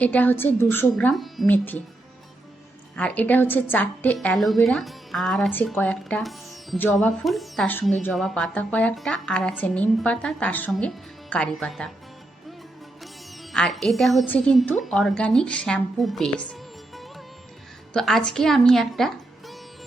এটা হচ্ছে দুশো গ্রাম মেথি। আর এটা হচ্ছে চারটে অ্যালোভেরা, আর আছে কয়েকটা জবা ফুল, তার সঙ্গে জবা পাতা কয়েকটা, আর আছে নিম পাতা, তার সঙ্গে কারি পাতা। আর এটা হচ্ছে কিন্তু অর্গানিক শ্যাম্পু বেস। তো আজকে আমি একটা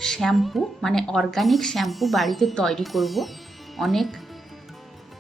শ্যাম্পু মানে অর্গানিক শ্যাম্পু বাড়িতে তৈরি করব। অনেক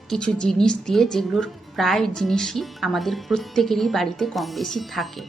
কিছু জিনিস দিয়ে যেগুলোর প্রায় জিনিসই আমাদের প্রত্যেকেরই বাড়িতে কম বেশি থাকে।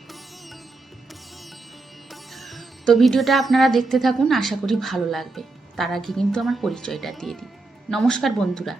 তো ভিডিওটা আপনারা দেখতে থাকুন, আশা করি ভালো লাগবে। তার আগে কিন্তু আমার পরিচয়টা দিয়ে দিই। নমস্কার বন্ধুরা।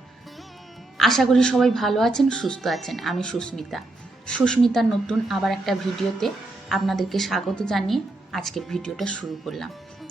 আশা করি সবাই ভালো আছেন, সুস্থ আছেন। আমি সুস্মিতা। সুস্মিতার নতুন আবার একটা ভিডিওতে আপনাদেরকে স্বাগত জানিয়ে আজকে ভিডিওটা শুরু করলাম।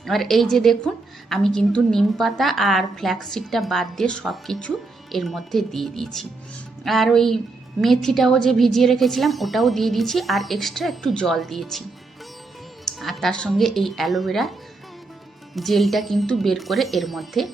আর এই যে দেখুন, আমি কিন্তু নিম পাতা আর ফ্ল্যাক্সিডটা বাদ দিয়ে সব কিছু এর মধ্যে দিয়ে দিয়েছি। আর ওই মেথিটাও যে ভিজিয়ে রেখেছিলাম, ওটাও দিয়ে দিয়েছি আর এক্সট্রা একটু জল দিয়েছি। আর তার সঙ্গে এই অ্যালোভেরা জেলটা কিন্তু বের করে এর মধ্যে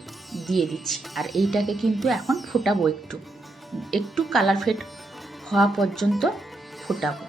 দিয়ে দিচ্ছি। আর এইটাকে কিন্তু এখন ফোটাবো একটু। একটু কালার ফেড হওয়া পর্যন্ত ফোটাবো।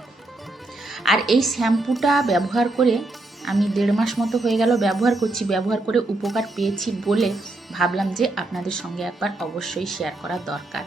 আর এই শ্যাম্পুটা ব্যবহার করে আমি দেড় মাস মতো হয়ে গেল ব্যবহার করছি, ব্যবহার করে উপকার পেয়েছি বলে ভাবলাম যে আপনাদের সঙ্গে একবার অবশ্যই শেয়ার করা দরকার।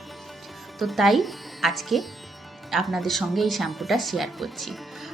তো তাই আজকে আপনাদের সঙ্গে এই শ্যাম্পুটা শেয়ার করছি।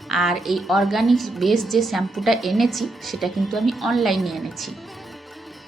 আর এই অর্গানিক বেস যে শ্যাম্পুটা এনেছি, সেটা কিন্তু আমি অনলাইনে এনেছি।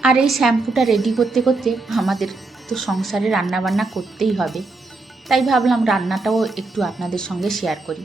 আর এই শ্যাম্পুটা রেডি করতে করতে আমাদের তো সংসারে রান্নাবান্না করতেই হবে। তাই ভাবলাম রান্নাটাও একটু আপনাদের সঙ্গে শেয়ার করি।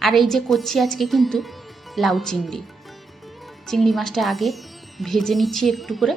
আর এই যে করছি আজকে কিন্তু লাউ চিংড়ি। চিংড়ি মাছটা আগে ভেজে নিচ্ছি একটু করে,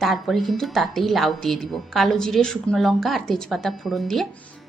তারপরে কিন্তু তাতেই লাউ দিয়ে দিব। কালো জিরে, শুকনো লঙ্কা আর তেজপাতা ফোড়ন দিয়ে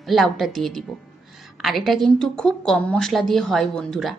লাউটা দিয়ে দিব। আর এটা কিন্তু খুব কম মশলা দিয়ে হয় বন্ধুরা।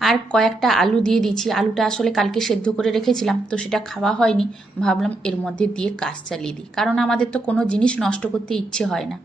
আর কয়েকটা আলু দিয়ে দিচ্ছি আলুটা আসলে কালকে সেদ্ধ করে রেখেছিলাম, তো সেটা খাওয়া হয়নি। ভাবলাম এর মধ্যে দিয়ে কাজ চালিয়ে দিই। কারণ আমাদের তো কোনো জিনিস নষ্ট করতে ইচ্ছে হয় না।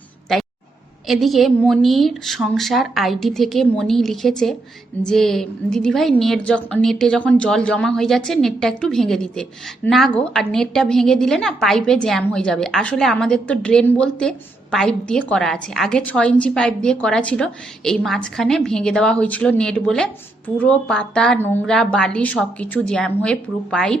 এদিকে মনির সংসার আইডি থেকে মনি লিখেছে যে, দিদিভাই, নেট নেটে যখন জল জমা হয়ে যাচ্ছে, নেটটা একটু ভেঙে দিতে। না গো, আর নেটটা ভেঙে দিলে না পাইপে জ্যাম হয়ে যাবে। আসলে আমাদের তো ড্রেন বলতে পাইপ দিয়ে করা আছে। আগে ছ ইঞ্চি পাইপ দিয়ে করা ছিল। এই মাঝখানে ভেঙে দেওয়া হয়েছিল নেট বলে। পুরো পাতা, নোংরা, বালি সব কিছু জ্যাম হয়ে পুরো পাইপ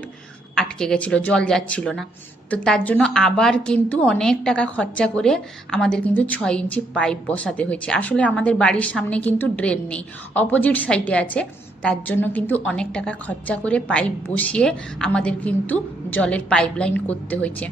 আটকে গেছিল, জল যাচ্ছিল না। তো তার জন্য আবার কিন্তু অনেক টাকা খরচা করে আমাদের কিন্তু ছয় ইঞ্চি পাইপ বসাতে হয়েছে। আসলে আমাদের বাড়ির সামনে কিন্তু ড্রেন নেই, অপোজিট সাইডে আছে। তার জন্য কিন্তু অনেক টাকা খরচা করে পাইপ বসিয়ে আমাদের কিন্তু জলের পাইপ লাইন করতে হয়েছে।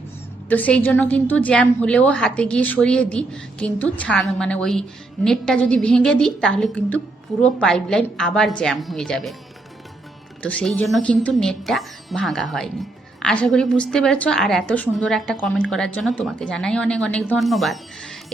তো সেই জন্য কিন্তু জ্যাম হলেও হাতে গিয়ে সরিয়ে দিই, কিন্তু ছান মানে ওই নেটটা যদি ভেঙে দিই, তাহলে কিন্তু পুরো পাইপ লাইন আবার জ্যাম হয়ে যাবে। তো সেই জন্য কিন্তু নেটটা ভাঙা হয়নি। আশা করি বুঝতে পেরেছ, আর এত সুন্দর একটা কমেন্ট করার জন্য তোমাকে জানাই অনেক অনেক ধন্যবাদ।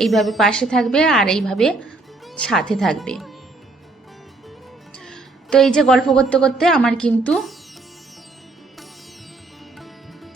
এইভাবে পাশে থাকবে আর এইভাবে সাথে থাকবে। তো এই যে গল্প করতে করতে আমার কিন্তু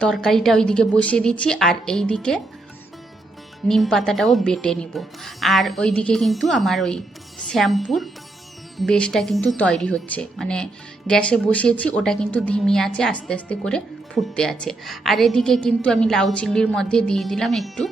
তরকারিটা ওইদিকে বসিয়ে দিচ্ছি, আর এই দিকে নিম পাতাটাও বেটে নিব। আর ওইদিকে কিন্তু আমার ওই শ্যাম্পুর বেশটা কিন্তু তৈরি হচ্ছে। মানে গ্যাসে বসিয়েছি, ওটা কিন্তু ধিমি আছে, আস্তে আস্তে করে ফুটতে আছে। আর এদিকে কিন্তু আমি লাউ চিংড়ির মধ্যে দিয়ে দিলাম একটু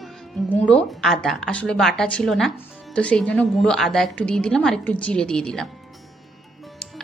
গুঁড়ো আদা। আসলে বাটা ছিল না, তো সেই জন্য গুঁড়ো আদা একটু দিয়ে দিলাম আর একটু জিরে দিয়ে দিলাম।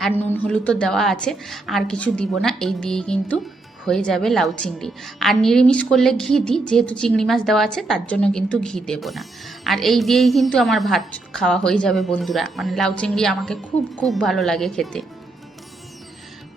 আর নুন হলুদ তো দেওয়া আছে, আর কিছু দিব না। এই দিয়ে কিন্তু হয়ে যাবে লাউ চিংড়ি। আর নিরামিষ করলে ঘি দিই, যেহেতু চিংড়ি মাছ দেওয়া আছে, তার জন্য কিন্তু ঘি দেবো না। আর এই দিয়েই কিন্তু আমার ভাত খাওয়া হয়ে যাবে বন্ধুরা। মানে লাউ চিংড়ি আমাকে খুব খুব ভালো লাগে খেতে।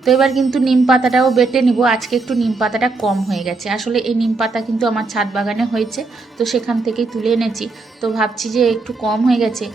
তো এবার কিন্তু নিম পাতাটাও বেটে নিব। আজকে একটু নিম পাতাটা কম হয়ে গেছে। আসলে এই নিম পাতা কিন্তু আমার ছাদ বাগানে হয়েছে, তো সেখান থেকেই তুলে এনেছি। তো ভাবছি যে একটু কম হয়ে গেছে।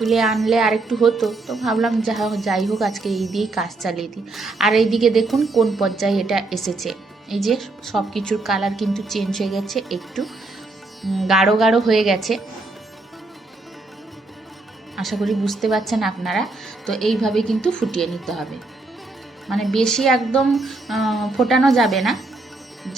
তুলে আনলে আর একটু হতো, তো ভাবলাম যা হোক, যাই হোক, আজকে এই দিয়েই কাজ চালিয়ে দিই। আর এইদিকে দেখুন কোন পর্যায়ে এটা এসেছে। এই যে সব কিছুর কালার কিন্তু চেঞ্জ হয়ে গেছে, একটু গাঢ় গাঢ় হয়ে গেছে। আশা করি বুঝতে পারছেন আপনারা, তো এইভাবে কিন্তু ফুটিয়ে নিতে হবে। মানে বেশি একদম ফোটানো যাবে না,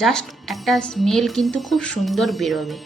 জাস্ট একটা স্মেল কিন্তু খুব সুন্দর বেরোবে।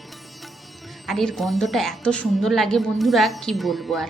আর এর গন্ধটা এত সুন্দর লাগে বন্ধুরা, কি বলব আর?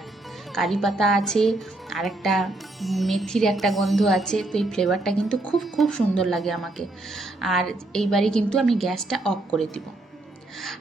কারি পাতা আছে আর একটা মেথির একটা গন্ধ আছে, তো এই ফ্লেভারটা কিন্তু খুব খুব সুন্দর লাগে আমাকে। আর এইবারে কিন্তু আমি গ্যাসটা অফ করে দিব।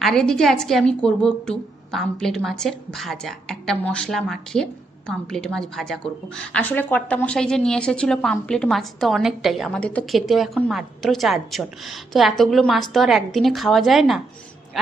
আর এদিকে আজকে আমি করব একটু পামপ্লেট মাছের ভাজা। একটা মশলা মাখিয়ে পাম্পলেট মাছ ভাজা করব। আসলে কর্তা মশাই যে নিয়ে এসেছিল পাম্পলেট মাছ তো অনেকটাই, আমাদের তো খেতেও এখন মাত্র চারজন। তো এতগুলো মাছ তো আর একদিনে খাওয়া যায় না।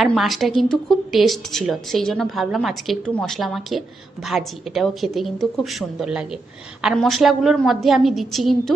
আর মাছটা কিন্তু খুব টেস্ট ছিল, সেই জন্য ভাবলাম আজকে একটু মশলা মাখিয়ে ভাজি। এটাও খেতে কিন্তু খুব সুন্দর লাগে। আর মশলাগুলোর মধ্যে আমি দিচ্ছি কিন্তু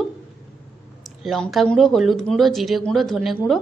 লঙ্কা গুঁড়ো, হলুদ গুঁড়ো, জিরে গুঁড়ো, ধনে গুঁড়ো,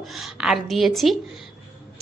আর দিয়েছি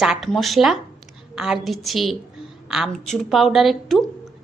চাট মশলা। আর দিচ্ছি আমচুর পাউডার একটু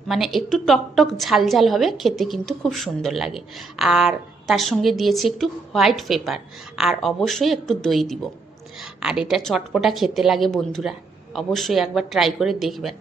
মানে একটু টকটক ঝাল ঝাল হবে, খেতে কিন্তু খুব সুন্দর লাগে। আর তার সঙ্গে দিয়েছি একটু হোয়াইট পেপার আর অবশ্যই একটু দই দিব। আর এটা চটপটা খেতে লাগে বন্ধুরা। অবশ্যই একবার ট্রাই করে দেখবেন।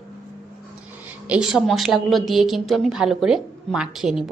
এই সব মশলাগুলো দিয়ে কিন্তু আমি ভালো করে মাখিয়ে নিব।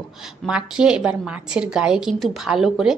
মাখিয়ে এবার মাছের গায়ে কিন্তু ভালো করে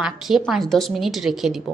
মাখিয়ে পাঁচ দশ মিনিট রেখে দিব।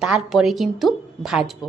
তারপরে কিন্তু ভাজবো।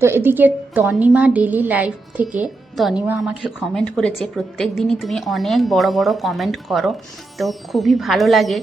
তো এদিকে তনিমা ডেলি লাইফ থেকে তনিমা আমাকে কমেন্ট করেছে, প্রত্যেক দিনই তুমি অনেক বড় বড় কমেন্ট করো। তো খুবই ভালো লাগে।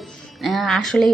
আসলে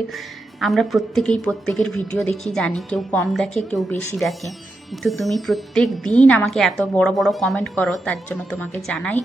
আমরা প্রত্যেকেই প্রত্যেকের ভিডিও দেখি, জানি কেউ কম দেখে, কেউ বেশি দেখে। কিন্তু তুমি প্রত্যেক দিন আমাকে এত বড় বড় কমেন্ট করো, তার জন্য তোমাকে জানাই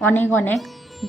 অনেক অনেক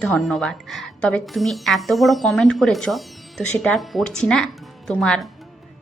ধন্যবাদ। তবে তুমি এত বড় কমেন্ট করেছ, তো সেটা আর পড়ছি না। তোমার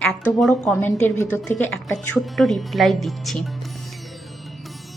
এত বড় কমেন্টের ভেতর থেকে একটা ছোট্ট রিপ্লাই দিচ্ছি।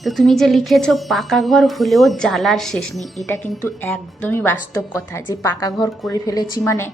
তো তুমি যে লিখেছো পাকা ঘর হলেও জ্বালার শেষ নেই, এটা কিন্তু একদমই বাস্তব কথা। যে পাকা ঘর করে ফেলেছি মানে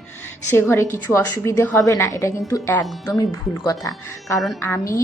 সে ঘরে কিছু অসুবিধে হবে না, এটা কিন্তু একদমই ভুল কথা। কারণ আমি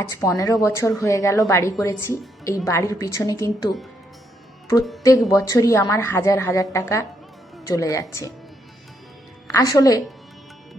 আজ পনেরো বছর হয়ে গেল বাড়ি করেছি, এই বাড়ির পিছনে কিন্তু প্রত্যেক বছরই আমার হাজার হাজার টাকা চলে যাচ্ছে। আসলে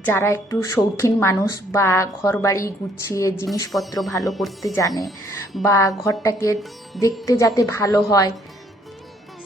যারা একটু শৌখিন মানুষ বা ঘর বাড়ি গুছিয়ে জিনিসপত্র ভালো করতে জানে বা ঘরটাকে দেখতে যাতে ভালো হয়,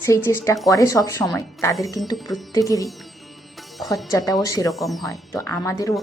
সেই চেষ্টা করে সব সময়, তাদের কিন্তু প্রত্যেকেরই খরচাটাও সেরকম হয়। তো আমাদেরও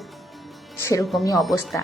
সেরকমই অবস্থা।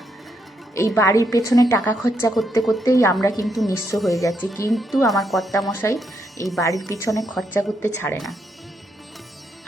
এই বাড়ির পেছনে টাকা খরচা করতে করতেই আমরা কিন্তু নিঃস্ব হয়ে যাচ্ছি। কিন্তু আমার কর্তামশাই এই বাড়ির পিছনে খরচা করতে ছাড়ে না।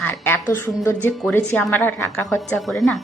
আর এত সুন্দর যে করেছি আমরা টাকা খরচা করে, না?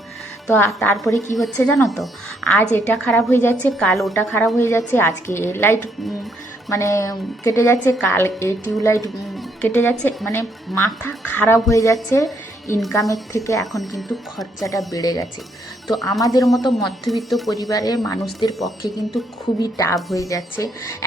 তো তারপরে কি হচ্ছে জানো তো? আজ এটা খারাপ হয়ে যাচ্ছে, কাল ওটা খারাপ হয়ে যাচ্ছে, আজকে এ লাইট মানে কেটে যাচ্ছে, কাল এ টিউবলাইট কেটে যাচ্ছে মানে মাথা খারাপ হয়ে যাচ্ছে ইনকামের থেকে এখন কিন্তু খরচাটা বেড়ে গেছে। তো আমাদের মতো মধ্যবিত্ত পরিবারের মানুষদের পক্ষে কিন্তু খুবই টাফ হয়ে যাচ্ছে।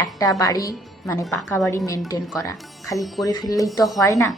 একটা বাড়ি মানে পাকা বাড়ি মেনটেন করা। খালি করে ফেললেই তো হয় না।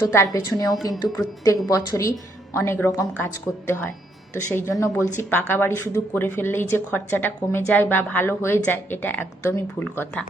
তো তার পেছনেও কিন্তু প্রত্যেক বছরই অনেক রকম কাজ করতে হয়। তো সেই জন্য বলছি, পাকা বাড়ি শুধু করে ফেললেই যে খরচাটা কমে যায় বা ভালো হয়ে যায়, এটা একদমই ভুল কথা।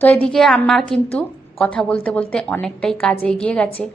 তো এদিকে আমার কিন্তু কথা বলতে বলতে অনেকটাই কাজ এগিয়ে গেছে।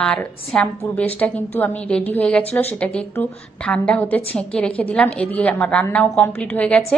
আর শ্যাম্পুর বেসটা কিন্তু আমি রেডি হয়ে গেছিল, সেটাকে একটু ঠান্ডা হতে ছেঁকে রেখে দিলাম। এদিকে আমার রান্নাও কমপ্লিট হয়ে গেছে।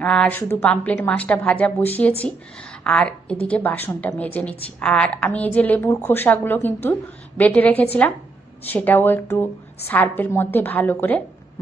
আর শুধু পাম্পলেট মাছটা ভাজা বসিয়েছি, আর এদিকে বাসনটা মেজে নিচ্ছি। আর আমি এই যে লেবুর খোসাগুলো কিন্তু বেটে রেখেছিলাম, সেটাও একটু সার্পের মধ্যে ভালো করে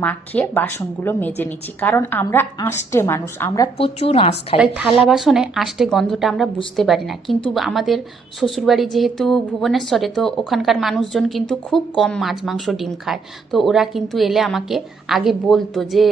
মাখিয়ে বাসনগুলো মেজে নিচ্ছি। কারণ আমরা আঁশটে মানুষ, আমরা প্রচুর আঁশ খাই। তাই থালা বাসনে আঁশটে গন্ধটা আমরা বুঝতে পারি না। কিন্তু আমাদের শ্বশুরবাড়ি যেহেতু ভুবনেশ্বরে, তো ওখানকার মানুষজন কিন্তু খুব কম মাছ মাংস ডিম খায়। তো ওরা কিন্তু এলে আমাকে আগে বলতো যে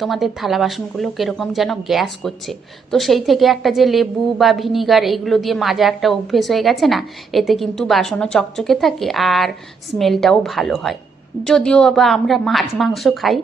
তোমাদের থালা বাসনগুলো কীরকম যেন গ্যাস করছে। তো সেই থেকে একটা যে লেবু বা ভিনিগার এগুলো দিয়ে মাজা একটা অভ্যেস হয়ে গেছে না, এতে কিন্তু বাসনও চকচকে থাকে আর স্মেলটাও ভালো হয়। যদিও বা আমরা মাছ, মাংস খাই,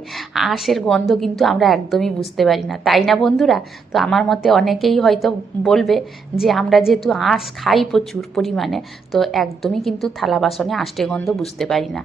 আঁশের গন্ধ কিন্তু আমরা একদমই বুঝতে পারি না, তাই না বন্ধুরা? তো আমার মতে অনেকেই হয়তো বলবে যে আমরা যেহেতু আঁশ খাই প্রচুর পরিমাণে, তো একদমই কিন্তু থালা বাসনে আঁশটে গন্ধ বুঝতে পারি না।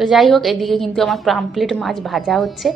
তো যাই হোক, এদিকে কিন্তু আমার পাম্পলেট মাছ ভাজা হচ্ছে।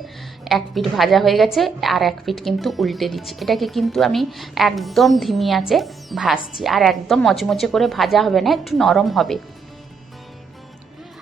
এক পিঠ ভাজা হয়ে গেছে, আর এক পিঠ কিন্তু উল্টে দিচ্ছি। এটাকে কিন্তু আমি একদম ধিমি আছে ভাজছি, আর একদম মচমচে করে ভাজা হবে না, একটু নরম হবে।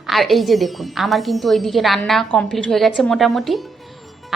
আর এই যে দেখুন, আমার কিন্তু ওইদিকে রান্না কমপ্লিট হয়ে গেছে মোটামুটি।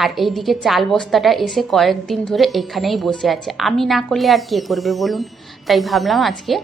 আর এই দিকে চাল বস্তাটা এসে কয়েকদিন ধরে এখানেই বসে আছে। আমি না করলে আর কে করবে বলুন? তাই ভাবলাম আজকে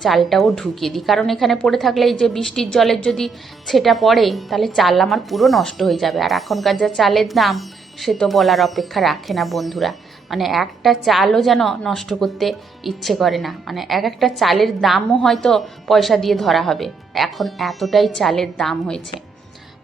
চালটাও ঢুকিয়ে দিই। কারণ এখানে পড়ে থাকলে এই যে বৃষ্টির জলের যদি ছেটা পড়ে, তাহলে চাল আমার পুরো নষ্ট হয়ে যাবে। আর এখনকার যা চালের দাম, সে তো বলার অপেক্ষা রাখে না বন্ধুরা। মানে একটা চালও যেন নষ্ট করতে ইচ্ছে করে না। মানে এক একটা চালের দামও হয়তো পয়সা দিয়ে ধরা হবে। এখন এতটাই চালের দাম হয়েছে।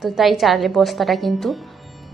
তো তাই চালের বস্তাটা কিন্তু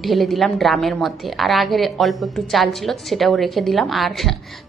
ঢেলে দিলাম ড্রামের মধ্যে। আর আগের অল্প একটু চাল ছিল, সেটাও রেখে দিলাম। আর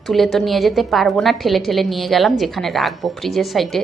তুলে তো নিয়ে যেতে পারব না, ঠেলে ঠেলে নিয়ে গেলাম, যেখানে রাখব, ফ্রিজের সাইডে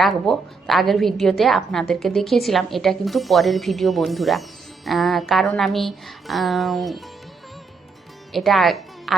রাখব। আগের ভিডিওতে আপনাদেরকে দেখিয়েছিলাম, এটা কিন্তু পরের ভিডিও বন্ধুরা। কারণ আমি এটা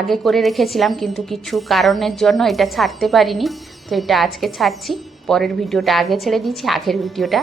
আগে করে রেখেছিলাম, কিন্তু কিছু কারণের জন্য এটা ছাড়তে পারিনি। তো এটা আজকে ছাড়ছি, পরের ভিডিওটা আগে ছেড়ে দিয়েছি, আগের ভিডিওটা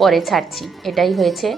পরে ছাড়ছি। এটাই হয়েছে।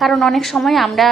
কারণ অনেক সময় আমরা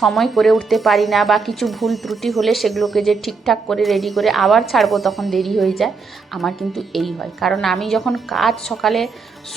সময় করে উঠতে পারি না বা কিছু ভুল ত্রুটি হলে সেগুলোকে যে ঠিকঠাক করে রেডি করে আবার ছাড়বো তখন দেরি হয়ে যায়। আমার কিন্তু এই হয়। কারণ আমি যখন কাজ সকালে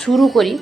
শুরু করি,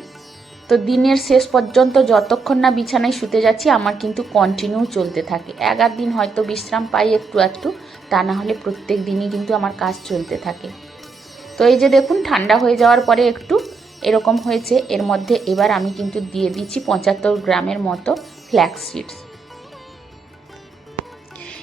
তো দিনের শেষ পর্যন্ত যতক্ষণ না বিছানায় শুতে যাচ্ছি, আমার কিন্তু কন্টিনিউ চলতে থাকে। এক আধ দিন হয়তো বিশ্রাম পাই একটু একটু তা না হলে প্রত্যেক দিনই কিন্তু আমার কাজ চলতে থাকে। তো এই যে দেখুন, ঠান্ডা হয়ে যাওয়ার পরে একটু, এরকম হয়েছে। এর মধ্যে এবার আমি কিন্তু দিয়ে দিচ্ছি পঁচাত্তর গ্রামের মতো ফ্ল্যাক্স সিডস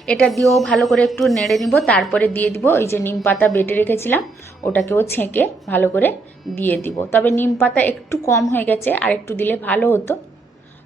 এটা দিয়েও ভালো করে একটু নেড়ে নিব, তারপরে দিয়ে দিব ওই যে নিম পাতা বেটে রেখেছিলাম, ওটাকেও ছেঁকে ভালো করে দিয়ে দিব। তবে নিম পাতা একটু কম হয়ে গেছে, আর একটু দিলে ভালো হতো।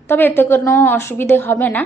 তবে এতে কোনো অসুবিধে হবে না।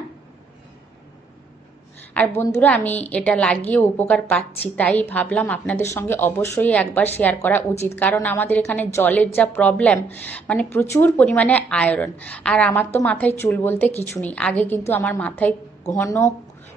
আর বন্ধুরা, আমি এটা লাগিয়ে উপকার পাচ্ছি, তাই ভাবলাম আপনাদের সঙ্গে অবশ্যই একবার শেয়ার করা উচিত। কারণ আমাদের এখানে জলের যা প্রবলেম মানে প্রচুর পরিমাণে আয়রন আর আমার তো মাথায় চুল বলতে কিছু নেই। আগে কিন্তু আমার মাথায় ঘন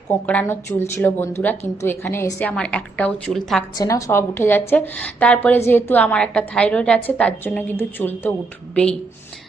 কোঁকড়ানো চুল ছিল বন্ধুরা কিন্তু এখানে এসে আমার একটাও চুল থাকছে না সব উঠে যাচ্ছে। তারপরে যেহেতু আমার একটা থাইরয়েড আছে তার জন্য কিন্তু চুল তো উঠবেই।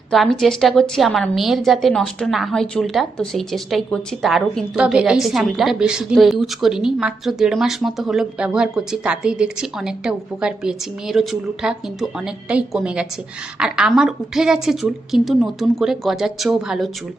তো আমি চেষ্টা করছি আমার মেয়ের যাতে নষ্ট না হয় চুলটা তো সেই চেষ্টাই করছি তারও কিন্তু তবে এই চুলটা। শ্যাম্পুটা বেশি দিন ইউজ করিনি মাত্র দেড় মাস মতো হলো ব্যবহার করছি তাতেই দেখছি অনেকটা উপকার পেয়েছি। মেয়েরও চুল উঠা কিন্তু অনেকটাই কমে গেছে। আর আমার উঠে যাচ্ছে চুল কিন্তু নতুন করে গজাচ্ছেও ভালো চুল।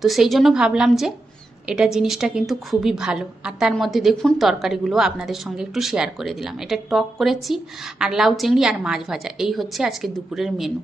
তো সেই জন্য ভাবলাম যে এটা জিনিসটা কিন্তু খুবই ভালো। আর তার মধ্যে দেখুন, তরকারিগুলো আপনাদের সঙ্গে একটু শেয়ার করে দিলাম। এটা টক করেছি, আর লাউ চিংড়ি আর মাছ ভাজা, এই হচ্ছে আজকে দুপুরের মেনু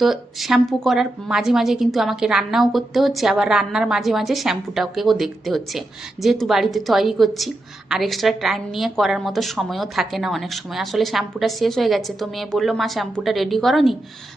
তো শ্যাম্পু করার মাঝে মাঝে কিন্তু আমাকে রান্নাও করতে হচ্ছে, আবার রান্নার মাঝে মাঝে শ্যাম্পুটাকেও দেখতে হচ্ছে। যেহেতু বাড়িতে তৈরি করছি, আর এক্সট্রা টাইম নিয়ে করার মতো সময়ও থাকে না অনেক সময়। আসলে শ্যাম্পুটা শেষ হয়ে গেছে, তো মেয়ে বলল, মা শ্যাম্পুটা রেডি করনি?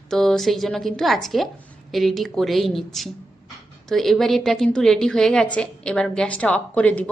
তো সেই জন্য কিন্তু আজকে রেডি করেই নিচ্ছি। তো এবার এটা কিন্তু রেডি হয়ে গেছে। এবার গ্যাসটা অফ করে দিব।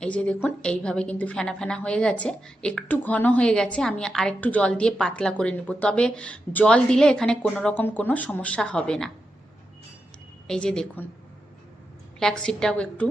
এই যে দেখুন, এইভাবে কিন্তু ফেনা ফেনা হয়ে গেছে। একটু ঘন হয়ে গেছে, আমি আরেকটু জল দিয়ে পাতলা করে নেব। তবে জল দিলে এখানে কোনো রকম কোনো সমস্যা হবে না। এই যে দেখুন ফ্ল্যাক্সিডটাও একটু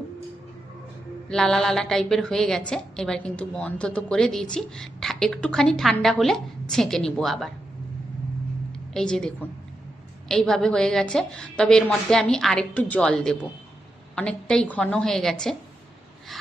লালা লালা টাইপের হয়ে গেছে। এবার কিন্তু বন্ধ তো করে দিয়েছি। একটুখানি ঠান্ডা হলে ছেঁকে নিব আবার। এই যে দেখুন এইভাবে হয়ে গেছে। তবে এর মধ্যে আমি আরেকটু জল দেব। অনেকটাই ঘন হয়ে গেছে।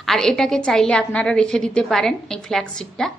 আর এটাকে চাইলে আপনারা রেখে দিতে পারেন এই ফ্ল্যাক্সিডটা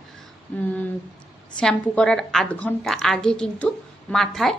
শ্যাম্পু করার আধ ঘণ্টা আগে কিন্তু মাথায়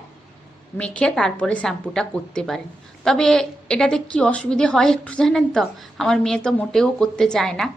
মেখে তারপরে শ্যাম্পুটা করতে পারেন। তবে এটাতে কি অসুবিধে হয় একটু জানেন তো? আমার মেয়ে তো মোটেও করতে চায় না।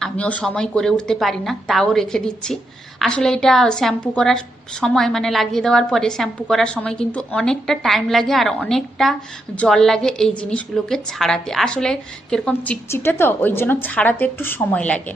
আমিও সময় করে উঠতে পারি না, তাও রেখে দিচ্ছি। আসলে এটা শ্যাম্পু করার সময় মানে লাগিয়ে দেওয়ার পরে শ্যাম্পু করার সময় কিন্তু অনেকটা টাইম লাগে আর অনেকটা জল লাগে এই জিনিসগুলোকে ছাড়াতে। আসলে কীরকম চিটচিটে তো, ওই জন্য ছাড়াতে একটু সময় লাগে।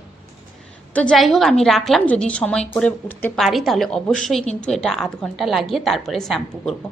তো যাই হোক, আমি রাখলাম। যদি সময় করে উঠতে পারি, তাহলে অবশ্যই কিন্তু এটা আধ ঘণ্টা লাগিয়ে তারপরে শ্যাম্পু করব।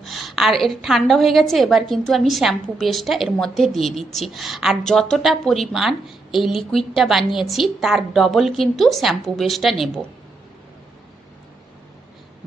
আর এর ঠান্ডা হয়ে গেছে, এবার কিন্তু আমি শ্যাম্পু পেস্টটা এর মধ্যে দিয়ে দিচ্ছি। আর যতটা পরিমাণ এই লিকুইডটা বানিয়েছি, তার ডবল কিন্তু শ্যাম্পু পেস্টটা নেব।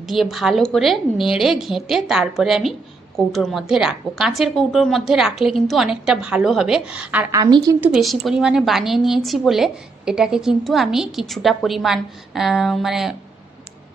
দিয়ে ভালো করে নেড়ে ঘেঁটে তারপরে আমি কৌটোর মধ্যে রাখব। কাঁচের কৌটোর মধ্যে রাখলে কিন্তু অনেকটা ভালো হবে। আর আমি কিন্তু বেশি পরিমাণে বানিয়ে নিয়েছি বলে এটাকে কিন্তু আমি কিছুটা পরিমাণ মানে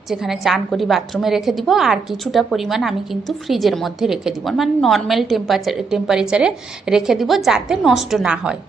যেখানে চান করি বাথরুমে রেখে দিব। আর কিছুটা পরিমাণ আমি কিন্তু ফ্রিজের মধ্যে রেখে দিব। মানে নর্মাল টেম্পারেচার টেম্পারেচারে রেখে দিব যাতে নষ্ট না হয়।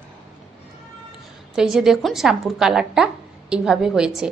তো এই যে দেখুন, শ্যাম্পুর কালারটা এইভাবে হয়েছে।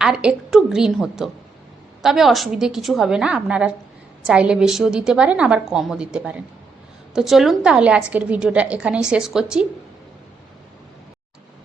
আর একটু গ্রিন হতো। তবে অসুবিধে কিছু হবে না। আপনারা চাইলে বেশিও দিতে পারেন, আবার কমও দিতে পারেন। তো চলুন তাহলে আজকের ভিডিওটা এখানেই শেষ করছি।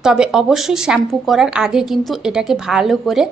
তবে অবশ্যই শ্যাম্পু করার আগে কিন্তু এটাকে ভালো করে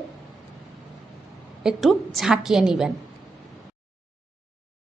একটু ঝাঁকিয়ে নেবেন।